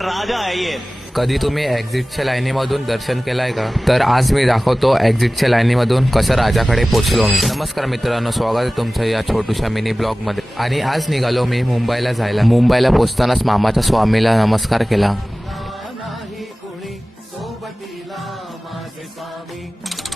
राजा आहे ये. कधी तुम्ही एक्झिटच्या लाईनीमधून दर्शन केलंय का? तर आज मी दाखवतो एक्झिटच्या लाईनीमधून कसं राजाकडे पोचलो मी. नमस्कार मित्रांनो स्वागत आहे तुमचं या छोटूशा मिनी ब्लॉगमध्ये आणि आज निघालो मी मुंबईला जायला. मुंबईला पोचतानाच मामाच्या स्वामीला नमस्कार केला.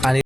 आणि